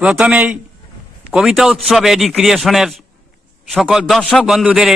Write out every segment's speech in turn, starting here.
প্রথমেই কবিতা উৎসব এডি ক্রিয়েশনের সকল দর্শক বন্ধুদের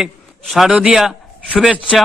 শারদীয়া শুভেচ্ছা,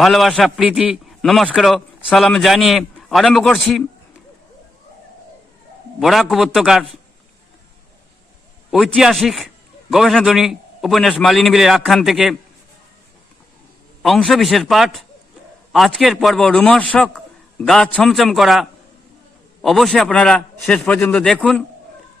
ভালোবাসা, প্রীতি, নমস্কার সালাম জানিয়ে আরম্ভ করছি। বরাক উপত্যকার ঐতিহাসিক গবেষণাধনী উপন্যাস মালিনী বিলের আখ্যান থেকে অংশবিশেষ পাঠ। আজকের পর্ব রুমহর্ষক, গা ছমছম করা। অবশ্যই আপনারা শেষ পর্যন্ত দেখুন।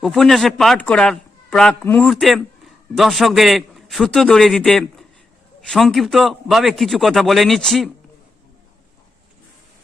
উপন্যাসে পাঠ করার প্রাক মুহূর্তে দর্শকদের সূত্র দৌড়িয়ে দিতে সংক্ষিপ্তভাবে কিছু কথা বলে নিচ্ছি।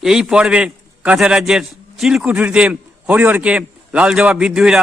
এই পর্বে কাঁথা রাজ্যের চিলকুঠুরিতে হরিহরকে লাল জবাব বিদ্রোহীরা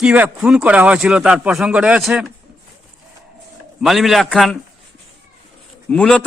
কীভাবে খুন করা হয়েছিল তার প্রসঙ্গ রয়েছে। মালিমিল আখ্যান মূলত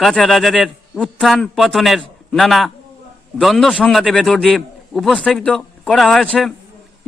কাঁচা রাজাদের উত্থান পতনের নানা দ্বন্দ্ব সংঘাতে ভেতর দিয়ে উপস্থাপিত করা হয়েছে।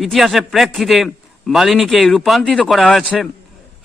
ইতিহাসের প্রেক্ষিতে মালিনীকে রূপান্তরিত করা হয়েছে।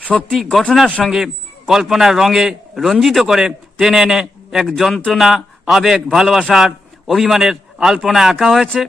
সত্যি ঘটনার সঙ্গে কল্পনার রঙে রঞ্জিত করে টেনে এনে এক যন্ত্রণা, আবেগ ভালোবাসার অভিমানের আলপনা আঁকা হয়েছে।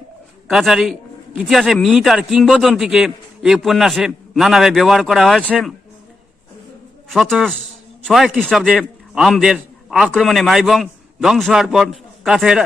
কাছারি ইতিহাসে মিথ আর কিংবদন্তিকে এই উপন্যাসে নানাভাবে ব্যবহার করা হয়েছে। সতেরো ছয় খ্রিস্টাব্দে আমদের আক্রমণে মাইবং ধ্বংস হওয়ার পর কাথের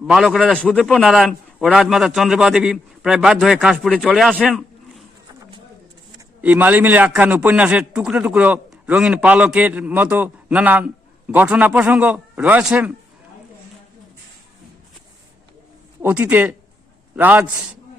বালক রাজা সুদেব নারায়ণ ও রাজমাতা চন্দ্রবা দেবী প্রায় বাধ্য হয়ে কাশপুরে চলে আসেন। এই মালিমিলে আখ্যান উপন্যাসের টুকরো টুকরো রঙিন পালকের মতো নানান ঘটনা প্রসঙ্গ রয়েছে। অতীতে রাজ,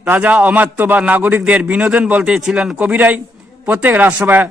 রাজা, অমাত্য বা নাগরিকদের বিনোদন বলতে ছিলেন কবিরাই। প্রত্যেক রাজসভায়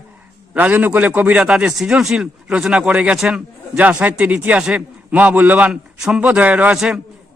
রাজনুকূলে কবিরা তাদের সৃজনশীল রচনা করে গেছেন, যা সাহিত্যের ইতিহাসে মহামূল্যবান সম্পদ হয়ে রয়েছে।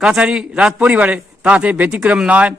কাছারি রাজ পরিবারে তাতে ব্যতিক্রম নয়।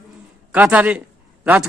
কাছারি রাজ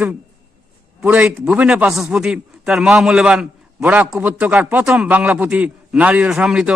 পুরোহিত ভূপেন্দ্র বাচস্পতি তার মহামূল্যবান বরাক উপত্যকার প্রথম বাংলা পুঁথি নারী সমৃত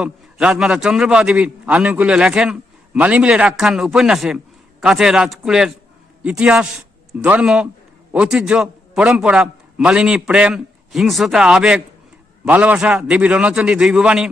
রাজমাতা চন্দ্রপ্রভা দেবীর আনুকূল্যে লেখেন। মালিমিলের আখ্যান উপন্যাসে কাছের রাজকুলের ইতিহাস, ধর্ম, ঐতিহ্য, পরম্পরা, মালিনী প্রেম হিংসতা আবেগ, ভালোবাসা, দেবী রণচণ্ডী দৈববাণী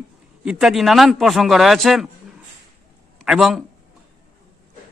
ইত্যাদি নানান প্রসঙ্গ রয়েছে এবং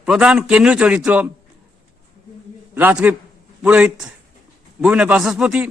প্রধান কেন্দ্রীয় চরিত্র রাজকীয় পুরোহিত ভুবনে বাচস্পতি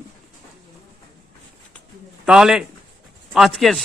তাহলে আজকের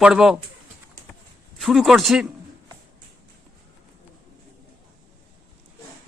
পর্ব শুরু করছি।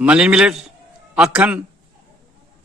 মালিন মিলের আখ্যান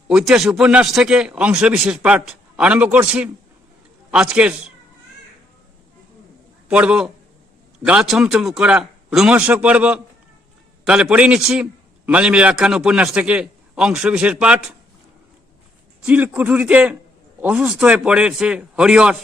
ঐতিহাসিক উপন্যাস থেকে অংশবিশেষ পাঠ আরম্ভ করছি। আজকের পর্ব গা ছমছম করা রোমহর্ষক পর্ব। তাহলে পড়েই নিচ্ছি। মালিন মিলের আখ্যান উপন্যাস থেকে অংশবিশেষ পাঠ। চিলকুঠুরিতে অসুস্থ হয়ে পড়েছে হরিহর।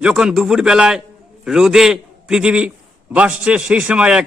যখন দুপুর বেলায় রোদে পৃথিবী বাসছে সেই সময় এক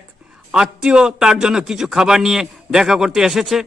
আত্মীয় তার জন্য কিছু খাবার নিয়ে দেখা করতে এসেছে।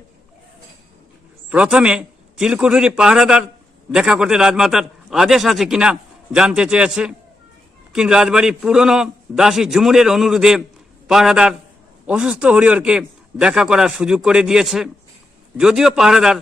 প্রথমে চিলকুঠুরি পাহারাদার দেখা করতে রাজমাতার আদেশ আছে কিনা জানতে চেয়েছে। কিন্তু রাজবাড়ির পুরনো দাসী ঝুমুরের অনুরোধে পাহারাদার অসুস্থ হরিহরকে দেখা করার সুযোগ করে দিয়েছে। যদিও পাহারাদার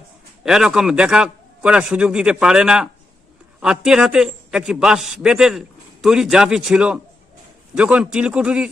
এরকম দেখা করার সুযোগ দিতে পারে না। আত্মীয়ের হাতে একটি বাঁশ বেতের তৈরি জাপি ছিল। যখন তিলকুটুরির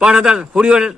পাহারাদার হরিহরের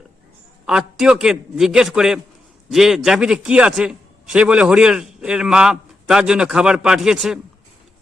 আত্মীয়কে জিজ্ঞেস করে যে জাপিতে কি আছে, সে বলে হরিহরের মা তার জন্য খাবার পাঠিয়েছে।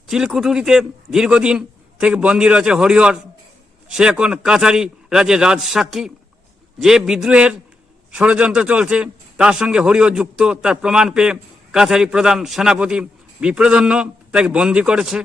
চিলকুটুরিতে দীর্ঘদিন থেকে বন্দী রয়েছে হরিহর। সে এখন কাছারি রাজ্যের রাজসাক্ষী। যে বিদ্রোহের ষড়যন্ত্র চলছে, তার সঙ্গে হরিও যুক্ত, তার প্রমাণ পেয়ে কাছারি প্রধান সেনাপতি বিপ্রধন্য তাকে বন্দী করেছে।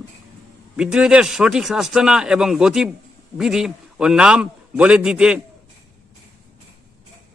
বিদ্রোহীদের সঠিক আস্তানা এবং গতিবিধি ও নাম বলে দিতে,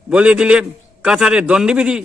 বলে দিলে কাছারের দণ্ডবিধি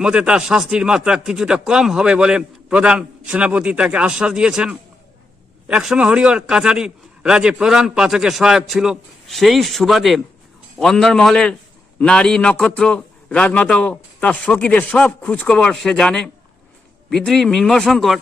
মতে তার শাস্তির মাত্রা কিছুটা কম হবে বলে প্রধান সেনাপতি তাকে আশ্বাস দিয়েছেন। একসময় হরিহর কাছারি রাজ্যের প্রধান পাচকের সহায়ক ছিল, সেই সুবাদে অন্দরমহলের নারী, নক্ষত্র রাজমাতাও তার সখীদের সব খোঁজখবর সে জানে। বিদ্রোহী সংকট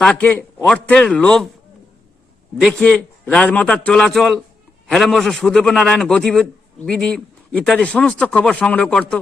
তাকে অর্থের লোভ দেখিয়ে রাজমাতার চলাচল হেরামস সুদেবনারায়ণ গতিবিধি ইত্যাদি সমস্ত খবর সংগ্রহ করত।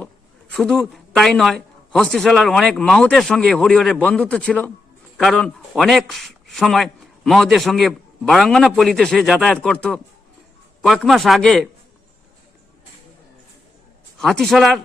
শুধু তাই নয়, হস্তিশালার অনেক মাহুতের সঙ্গে হরিহরের বন্ধুত্ব ছিল, কারণ অনেক সময় মহতের সঙ্গে বারাঙ্গনা পলিতে সে যাতায়াত করত। কয়েক মাস আগে হাতিশালার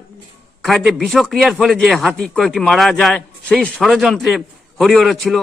খাদ্যে বিষক্রিয়ার ফলে যে হাতি কয়েকটি মারা যায়, সেই ষড়যন্ত্রে হরিহর ছিল।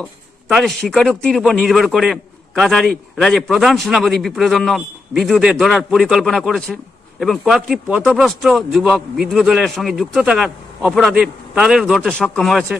তার স্বীকারোক্তির উপর নির্ভর করে কাছারি রাজ্যে প্রধান সেনাপতি বিপ্রদন্য বিদ্যুতের ধরার পরিকল্পনা করেছে এবং কয়েকটি পথভ্রষ্ট যুবক বিদ্রোহ দলের সঙ্গে যুক্ত থাকার অপরাধে তাদের ধরতে সক্ষম হয়েছে।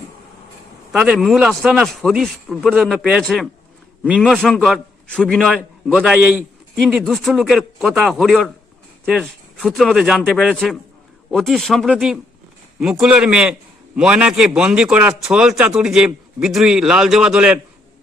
তাদের মূল আস্তানা সদিশ প্রধান্য পেয়েছে। মিন্মশঙ্কর সুবিনয় গদাই এই তিনটি দুষ্ট লোকের কথা হরিহর সূত্র মতে জানতে পেরেছে। অতি সম্প্রতি মুকুলের মেয়ে ময়নাকে বন্দি করার ছল চাতুরি যে বিদ্রোহী লালজবা দলের,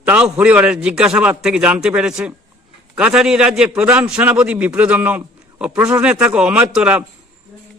তাও হরিহরের জিজ্ঞাসাবাদ থেকে জানতে পেরেছে। কাছাড়ি রাজ্যের প্রধান সেনাপতি বিপ্রদন্ন ও প্রশাসনে থাকা অমাত্যরা,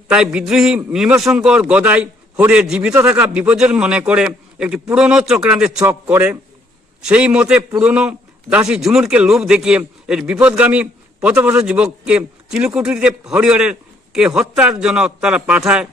তাই বিদ্রোহী নির্মশঙ্কর গদাই হরির জীবিত থাকা বিপর্যয় মনে করে একটি পুরনো চক্রান্তের ছক করে। সেই মতে পুরনো দাসী ঝুমুরকে লোভ দেখিয়ে এর বিপদগামী পথপ্রসর যুবককে চিলুকুটিতে হরিহরের কে হত্যার জন্য তারা পাঠায়।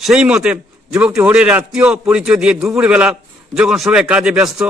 সেই মতে যুবকটি হরিহরের আত্মীয় পরিচয় দিয়ে দুপুরবেলা যখন সবাই কাজে ব্যস্ত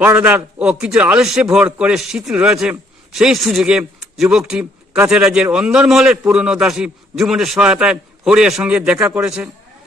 পাড়াদার ও কিছু আলস্যে ভর করে শিথিল রয়েছে, সেই সুযোগে যুবকটি কাছে রাজ্যের অন্দরমহলের পুরনো দাসী জুমনের সহায়তায় হরিয়ের সঙ্গে দেখা করেছে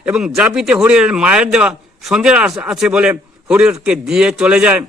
এবং জাপিতে হরিহরের মায়ের দেওয়া সন্দেহ আছে বলে হরিহরকে দিয়ে চলে যায়।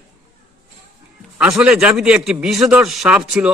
আসলে জাপিতে একটি বিষধর সাপ ছিল।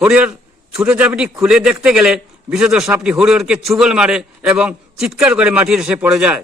হরিহর ছোট জাপিটি খুলে দেখতে গেলে বিষধর সাপটি হরিহরকে চুগল মারে এবং চিৎকার করে মাটির এসে পড়ে যায়।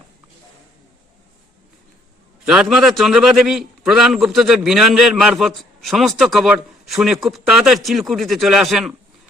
রাজমাতা চন্দ্রবা দেবী, প্রধান গুপ্তচর বিনয়েন্দ্রের মারফত সমস্ত খবর শুনে খুব তাড়াতাড়ি চিলকুটিতে চলে আসেন।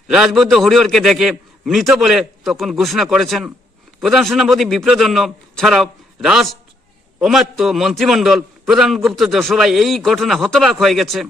রাজবৌদ্ধ হরিহরকে দেখে মৃত বলে তখন ঘোষণা করেছেন। প্রধান সেনাপতি বিপ্রদন্য ছাড়াও রাজ অমাত্য মন্ত্রিমণ্ডল, প্রধান গুপ্তচর সবাই এই ঘটনা হতবাক হয়ে গেছে।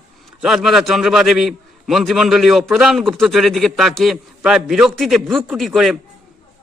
রাজমাতা চন্দ্রবা দেবী মন্ত্রিমণ্ডলীয় প্রধান গুপ্তচরের দিকে তাকিয়ে প্রায় বিরক্তিতে বুকুটি করে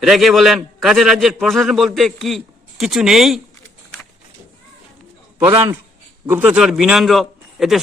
রেগে বলেন কাজে রাজ্যের প্রশাসন বলতে কি কিছু নেই? প্রধান গুপ্তচর বিনন্দ্র এতে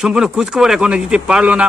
সম্পূর্ণ খোঁজখবর এখনও দিতে পারল না।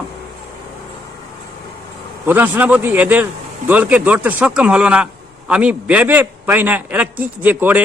প্রধান সেনাপতি, এদের দলকে ধরতে সক্ষম হলো না। আমি ভেবে পাই না এরা কি যে করে।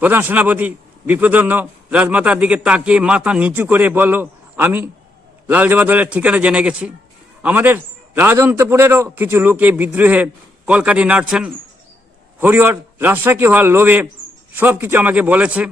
প্রধান সেনাপতি বিপ্রদন্য রাজমাতার দিকে তাকিয়ে মাথা নিচু করে বলল আমি লালজবা দলের ঠিকানা জেনে গেছি। আমাদের রাজন্তপুরেরও কিছু লোক এই বিদ্রোহে কলকাটি নাড়ছেন। হরিহর রাজশাকী হওয়ার লোভে সব কিছু আমাকে বলেছে।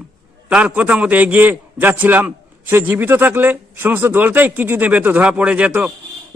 তার কথা মতো এগিয়ে যাচ্ছিলাম। সে জীবিত থাকলে সমস্ত দলটাই কিছু নেবে তো ধরা পড়ে যেত।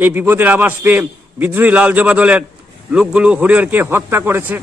এই বিপদের আভাস পেয়ে বিদ্রোহী লালজবা দলের লোকগুলো হরিহরকে হত্যা করেছে।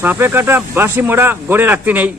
সাপে কাটা বাসি মোড়া গড়ে রাখতে নেই।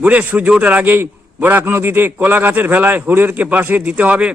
বুড়ে সূর্য ওঠার আগেই বরাক নদীতে কলা গাছের ভেলায় হরিহরকে বাসে দিতে হবে।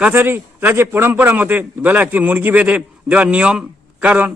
কাছারি রাজ্যে পরম্পরা মতে বেলা একটি মুরগি বেঁধে দেওয়ার নিয়ম। কারণ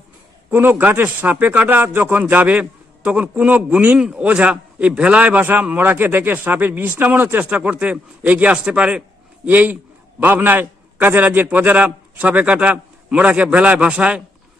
কোনো গাছের সাপে কাটা যখন যাবে, তখন কোনো গুণিন ওঝা এই ভেলায় বাসা মরাকে দেখে সাপের বিষ নামানোর চেষ্টা করতে এগিয়ে আসতে পারে। এই ভাবনায় কাছে রাজ্যের প্রজারা সাপে কাটা মোড়াকে ভেলায় ভাসায়।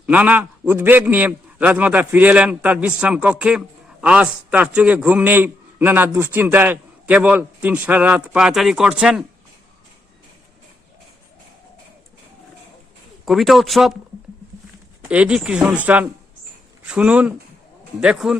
নানা উদ্বেগ নিয়ে রাজমাতা ফিরে এলেন তার বিশ্রাম কক্ষে। আজ তার চোখে ঘুম নেই, নানা দুশ্চিন্তায় কেবল তিন রাত পাচারি করছেন। কবিতা উৎসব, এডি কৃষি অনুষ্ঠান, শুনুন, দেখুন,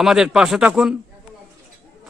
আমাদের পাশে থাকুন।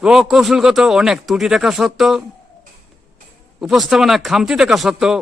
প্রকৌশলগত অনেক ত্রুটি থাকা সত্ত্বেও, উপস্থাপনা খামতি থাকা সত্ত্বেও,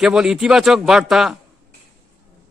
কেবল ইতিবাচক বার্তা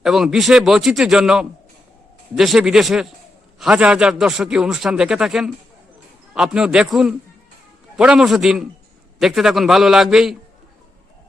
এবং বিষয় বৈচিত্র্যের জন্য দেশে বিদেশের হাজার হাজার দর্শকই অনুষ্ঠান দেখে থাকেন। আপনিও দেখুন, পরামর্শ দিন, দেখতে থাকুন, ভালো লাগবেই।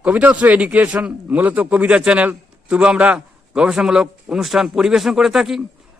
কবিতা এডুকেশন, মূলত কবিতা চ্যানেল। তবু আমরা গবেষণামূলক অনুষ্ঠান পরিবেশন করে থাকি।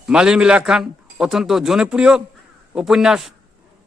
মালিন মিলা খান, অত্যন্ত জনপ্রিয় উপন্যাস।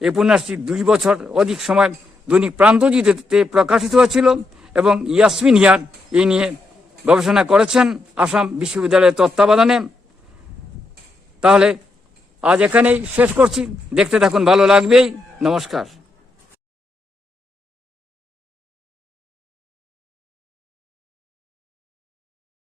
এই উপন্যাসটি দুই বছর অধিক সময় দৈনিক প্রান্তজিতে প্রকাশিত হয়েছিল এবং ইয়াসমিন হিয়ার এই নিয়ে গবেষণা করেছেন আসাম বিশ্ববিদ্যালয়ের তত্ত্বাবধানে। তাহলে আজ এখানেই শেষ করছি। দেখতে থাকুন ভালো লাগবেই। নমস্কার।